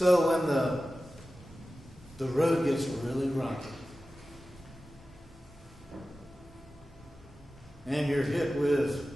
So when the the road gets really rocky, and you're hit with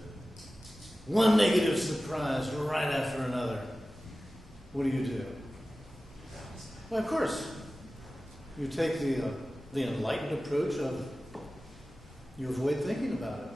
one negative surprise right after another, what do you do? Well, of course, you take the uh, the enlightened approach of you avoid thinking about it.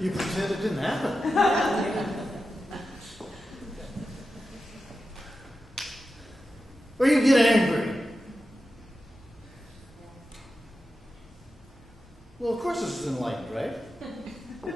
you pretend it didn't happen. Or you get angry. Well, of course, this is enlightened, right?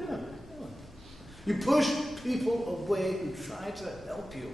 You push people away who try to help you.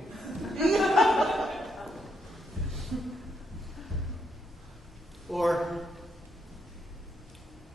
or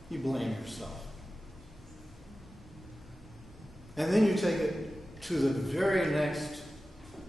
you blame yourself. And then you take it to the very next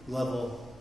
level,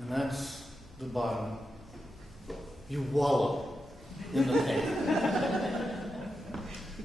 and that's the bottom. You wallow in the pain.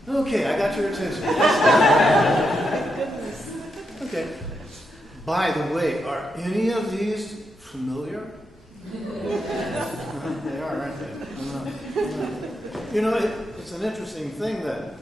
okay, I got your attention. okay. By the way, are any of these familiar? they are, aren't they? You know, it, it's an interesting thing that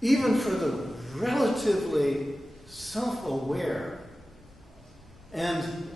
even for the relatively self aware and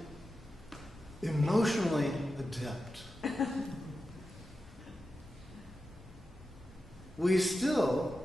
emotionally adept, we still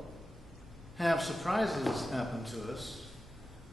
have surprises happen to us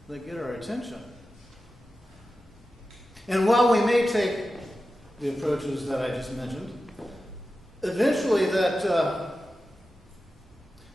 that get our attention. And while we may take the approaches that I just mentioned, eventually that uh,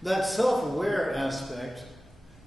that self-aware aspect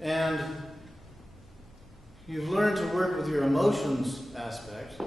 and you've learned to work with your emotions aspect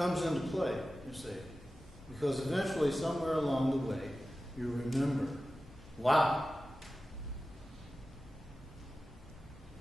comes into play, you see. Because eventually, somewhere along the way, you remember, wow,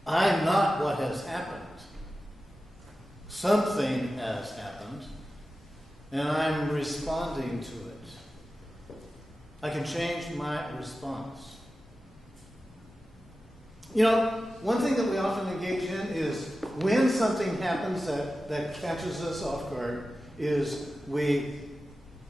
I'm not what has happened. Something has happened, and I'm responding to it. I can change my response. You know, one thing that we often engage in is when something happens that, that catches us off guard, is we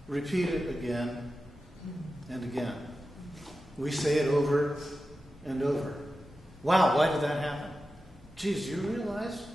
repeat it again and again. We say it over and over. Wow, why did that happen? Geez, you realize?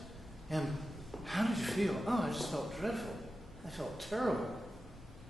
And how did you feel? Oh, I just felt dreadful. I felt terrible.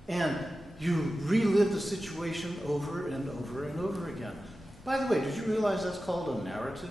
And you relive the situation over and over and over again. By the way, did you realize that's called a narrative?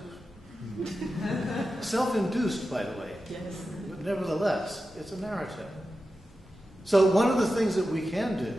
Self induced, by the way. Yes. But nevertheless, it's a narrative. So, one of the things that we can do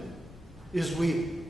is we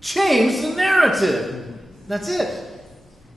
change the narrative. That's it.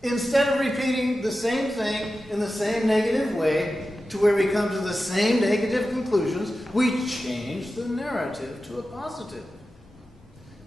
Instead of repeating the same thing in the same negative way to where we come to the same negative conclusions, we change the narrative to a positive.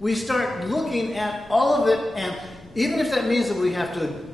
We start looking at all of it, and even if that means that we have to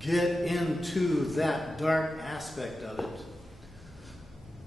get into that dark aspect of it,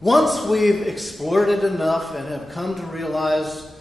once we've explored it enough and have come to realize,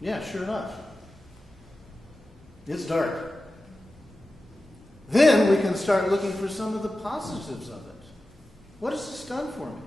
yeah, sure enough, it's dark. Then we can start looking for some of the positives of it. What has this done for me?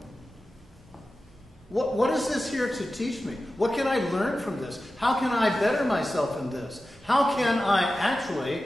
What, what is this here to teach me? What can I learn from this? How can I better myself in this? How can I actually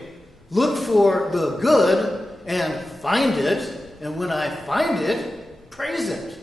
look for the good and find it, and when I find it, praise it?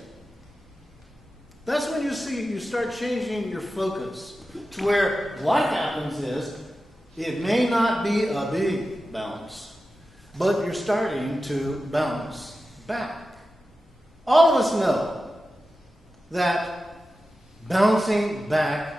That's when you see you start changing your focus to where what happens is it may not be a big bounce, but you're starting to bounce back. All of us know that bouncing back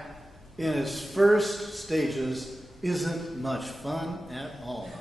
in its first stages isn't much fun at all.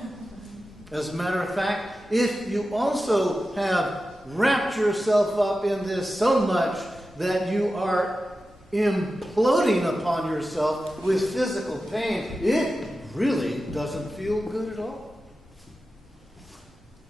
As a matter of fact, if you also have wrapped yourself up in this so much that you are imploding upon yourself with physical pain, it really doesn't feel good at all.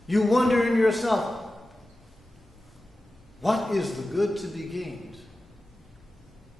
You wonder in yourself, what is the good to be gained?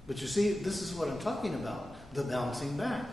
But you see, this is what I'm talking about the bouncing back.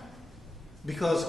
Because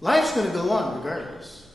life's going to go on regardless.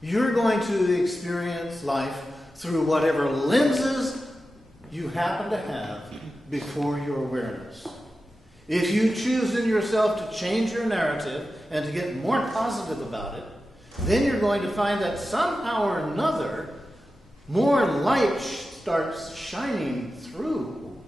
You're going to experience life through whatever lenses you happen to have before your awareness. If you choose in yourself to change your narrative and to get more positive about it, then you're going to find that somehow or another, more light starts shining through,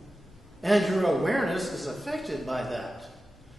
and your awareness is affected by that.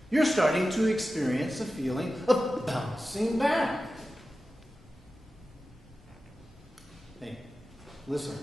You're starting to experience a feeling of bouncing back. Hey, listen.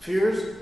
Fears,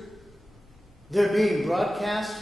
they're being broadcast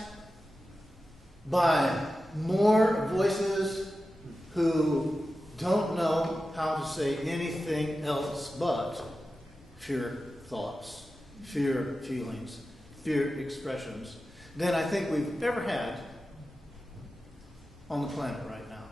by more voices who don't know how to say anything else but fear thoughts, fear feelings, fear expressions than I think we've ever had on the planet right now.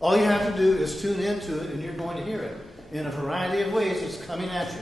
All you have to do is tune into it and you're going to hear it in a variety of ways. It's coming at you.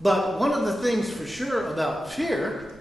But one of the things for sure about fear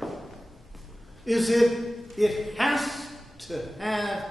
is it, it has to have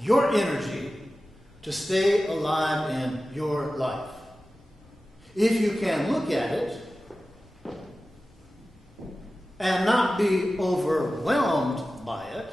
your energy to stay alive in your life. If you can look at it and not be overwhelmed by it,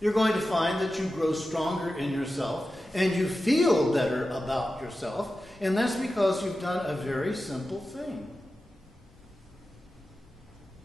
you're going to find that you grow stronger in yourself and you feel better about yourself. And that's because you've done a very simple thing.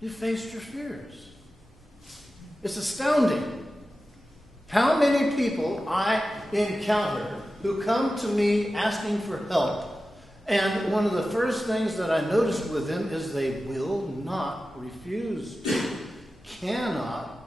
You faced your fears. It's astounding how many people I encounter who come to me asking for help. And one of the first things that I noticed with them is they will not refuse to, cannot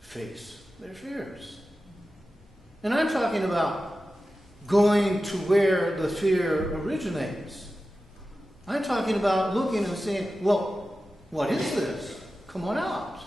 face their fears. And I'm talking about going to where the fear originates. I'm talking about looking and saying, well, what is this? Come on out.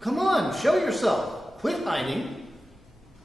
Come on, show yourself. Quit hiding.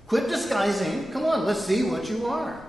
Quit disguising. Come on, let's see what you are.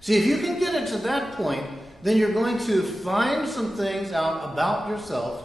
See, if you can get it to that point, then you're going to find some things out about yourself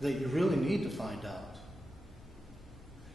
that you really need to find out.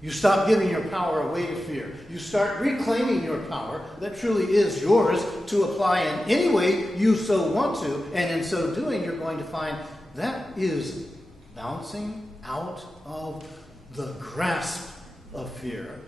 You stop giving your power away to fear. You start reclaiming your power that truly is yours to apply in any way you so want to. And in so doing, you're going to find that is bouncing out of the grasp of fear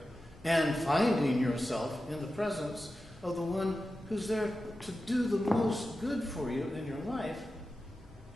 and finding yourself in the presence of the one who's there to do the most good for you in your life,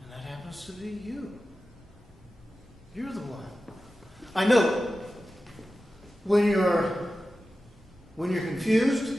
and that happens to be you. You're the one. I know when you're when you're confused,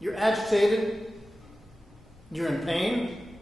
you're agitated, you're in pain,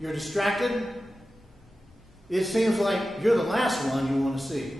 you're distracted, it seems like you're the last one you want to see.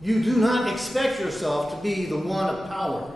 You do not expect yourself to be the one of power.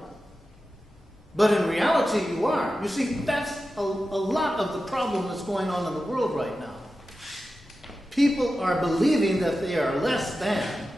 But in reality, you are. You see, that's a, a lot of the problem that's going on in the world right now. People are believing that they are less than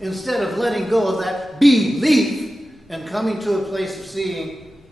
instead of letting go of that belief and coming to a place of seeing,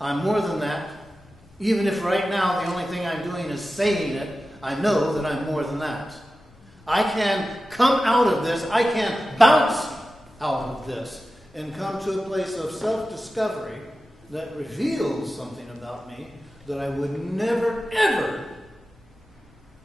I'm more than that. Even if right now the only thing I'm doing is saying it, I know that I'm more than that. I can come out of this, I can bounce out of this and come to a place of self discovery that reveals something about me that I would never, ever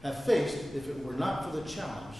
have faced if it were not for the challenge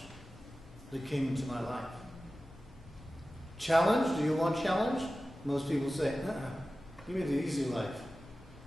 that came into my life. Challenge? Do you want challenge? Most people say, uh-uh, give me the easy life.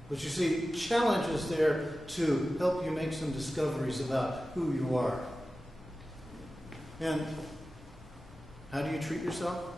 But you see, challenge is there to help you make some discoveries about who you are. And how do you treat yourself?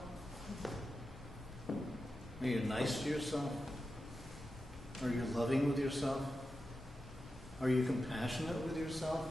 Are you nice to yourself? Are you loving with yourself? Are you compassionate with yourself?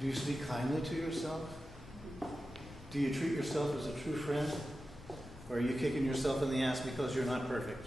Do you speak kindly to yourself? Do you treat yourself as a true friend? Or are you kicking yourself in the ass because you're not perfect?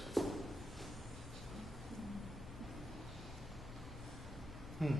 Hmm.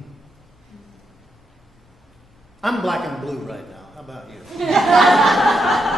I'm black and blue right now. How about you?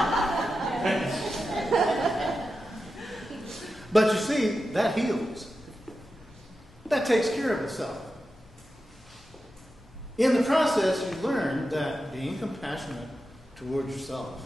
but you see, that heals. That takes care of itself. In the process, you learn that being compassionate towards yourself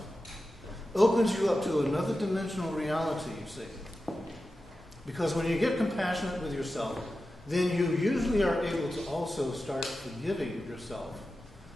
opens you up to another dimensional reality, you see. Because when you get compassionate with yourself, then you usually are able to also start forgiving yourself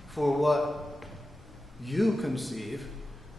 for what you conceive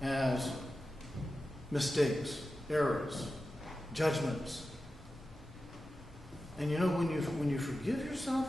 as mistakes, errors, judgments. And you know, when you, when you forgive yourself,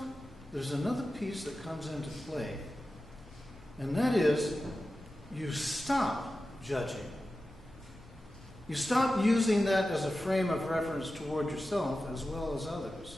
there's another piece that comes into play. And that is, you stop judging. You stop using that as a frame of reference toward yourself as well as others.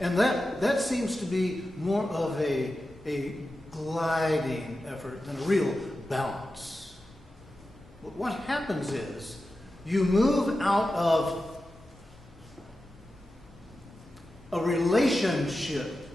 And that, that seems to be more of a, a gliding effort than a real balance. But what happens is you move out of a relationship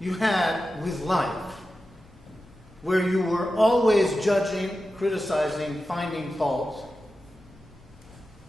you had with life, where you were always judging, criticizing, finding fault,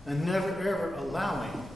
and never ever allowing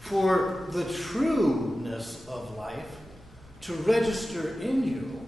for the trueness of life to register in you.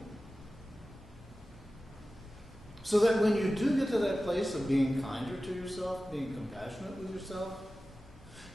So that when you do get to that place of being kinder to yourself, being compassionate with yourself,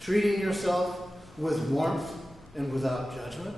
treating yourself with warmth and without judgment,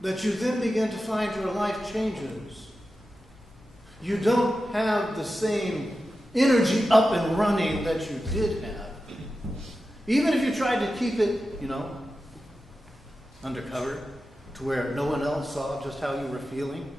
that you then begin to find your life changes. You don't have the same energy up and running that you did have. Even if you tried to keep it, you know, undercover to where no one else saw just how you were feeling,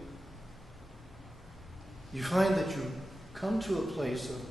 you find that you come to a place of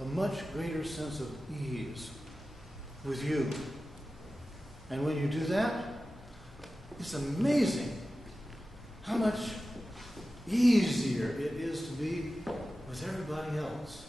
a much greater sense of ease with you. And when you do that, it's amazing how much easier it is to be with everybody else.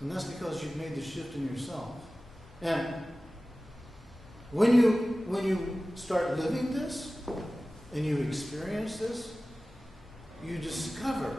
And that's because you've made the shift in yourself. And when you when you start living this and you experience this, you discover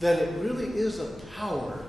that it really is a power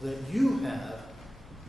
that you have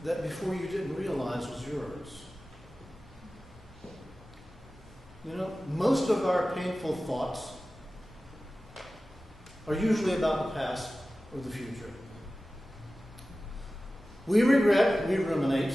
that before you didn't realize was yours. You know, most of our painful thoughts are usually about the past or the future. We regret, we ruminate,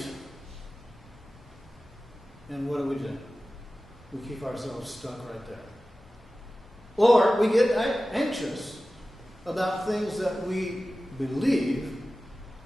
and what do we do? We keep ourselves stuck right there. Or we get anxious about things that we believe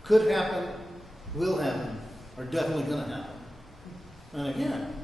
could happen, will happen, are definitely going to happen. And again,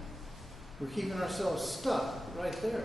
we're keeping ourselves stuck right there.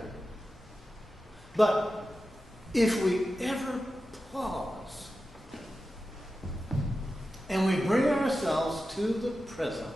But if we ever pause and we bring ourselves to the present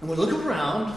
and we look around,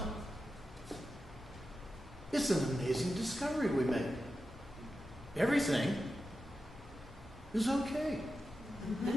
it's an amazing discovery we make. Everything is okay.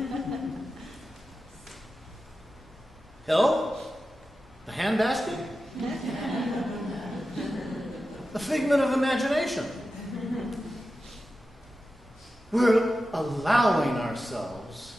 Hell, the handbasket, a figment of imagination. We're allowing ourselves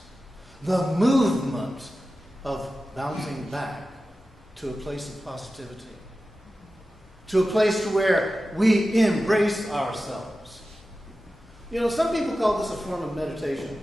the movement of bouncing back to a place of positivity, to a place to where we embrace ourselves. You know, some people call this a form of meditation,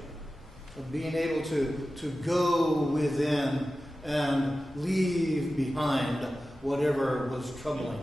of being able to, to go within and leave behind whatever was troubling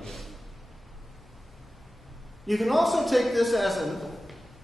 you. You can also take this as a,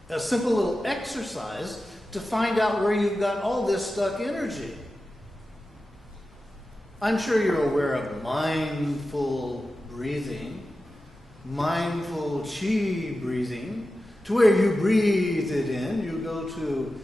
a simple little exercise to find out where you've got all this stuck energy. I'm sure you're aware of mindful breathing, mindful chi breathing, to where you breathe it in, you go to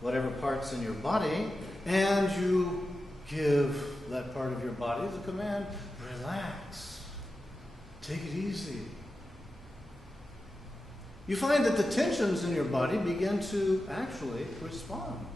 whatever parts in your body, and you give that part of your body the command relax, take it easy. You find that the tensions in your body begin to actually respond.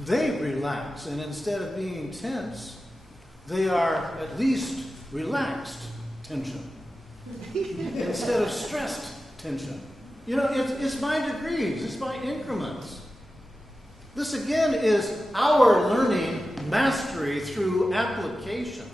They relax, and instead of being tense, they are at least relaxed tension. Instead of stressed tension. You know, it's, it's by degrees, it's by increments. This again is our learning mastery through application.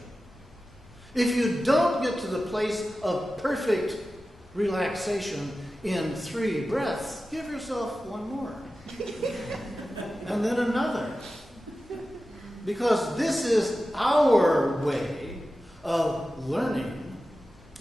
If you don't get to the place of perfect relaxation in three breaths, give yourself one more. and then another. Because this is our way of learning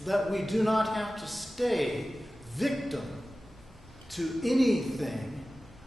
that we do not have to stay victim to anything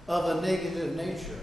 of a negative nature.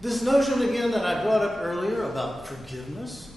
This notion, again, that I brought up earlier about forgiveness,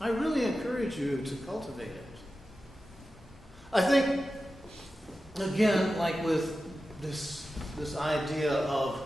I really encourage you to cultivate it. I think, again, like with this, this idea of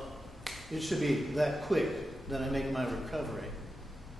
it should be that quick that I make my recovery,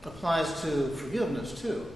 applies to forgiveness too.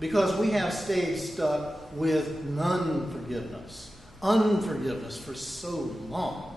Because we have stayed stuck with non forgiveness, unforgiveness for so long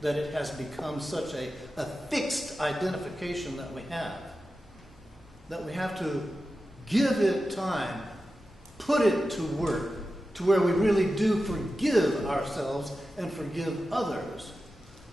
that it has become such a, a fixed identification that we have. That we have to give it time, put it to work, to where we really do forgive ourselves and forgive others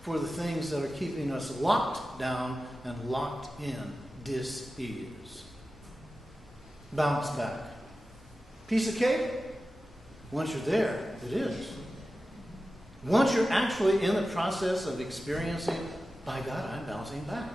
for the things that are keeping us locked down and locked in dis ease. Bounce back. Piece of cake? Once you're there, it is. Once you're actually in the process of experiencing, by God, I'm bouncing back.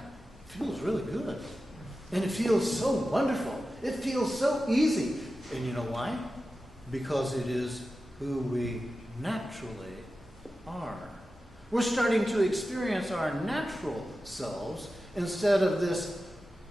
It feels really good. And it feels so wonderful. It feels so easy. And you know why? Because it is who we naturally are. We're starting to experience our natural selves instead of this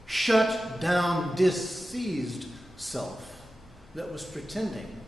shut down, diseased self that was pretending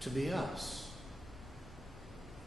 to be us.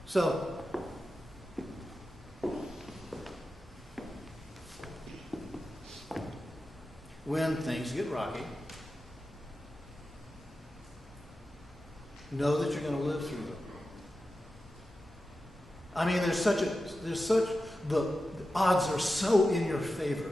So, when things get rocky, know that you're going to live through them. I mean, there's such a there's such the, the odds are so in your favor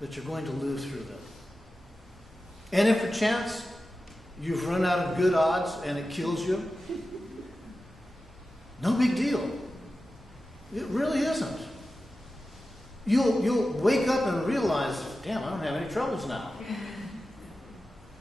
that you're going to live through them. And if a chance you've run out of good odds and it kills you, no big deal. It really isn't. You'll, you'll wake up and realize, damn, I don't have any troubles now.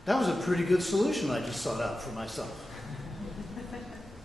That was a pretty good solution I just sought out for myself.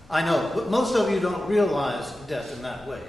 I know, but most of you don't realize death in that way.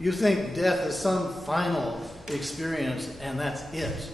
You think death is some final experience and that's it.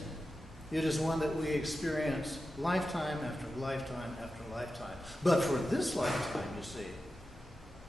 It is one that we experience lifetime after lifetime after lifetime. But for this lifetime, you see,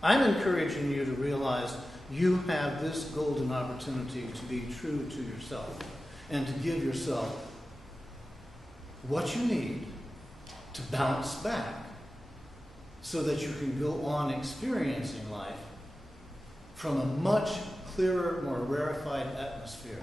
I'm encouraging you to realize you have this golden opportunity to be true to yourself and to give yourself what you need to bounce back so that you can go on experiencing life from a much clearer, more rarefied atmosphere.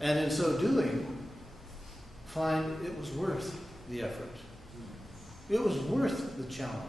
And in so doing, find it was worth the effort. It was worth the challenge.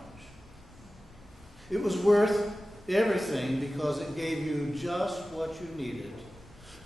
It was worth everything because it gave you just what you needed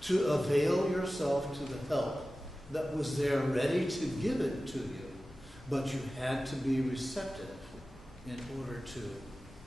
to avail yourself to the help that was there ready to give it to you. But you had to be receptive in order to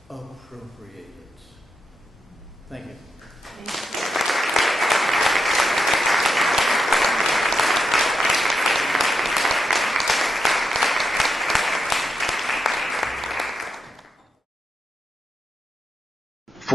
appropriate it. Thank you. Thank you.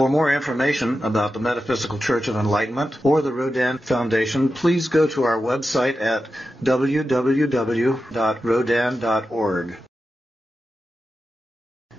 For more information about the Metaphysical Church of Enlightenment or the Rodan Foundation, please go to our website at www.rodan.org.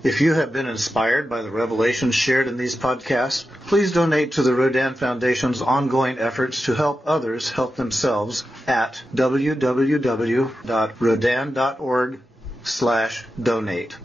If you have been inspired by the revelations shared in these podcasts, please donate to the Rodan Foundation's ongoing efforts to help others help themselves at www.rodan.org slash donate.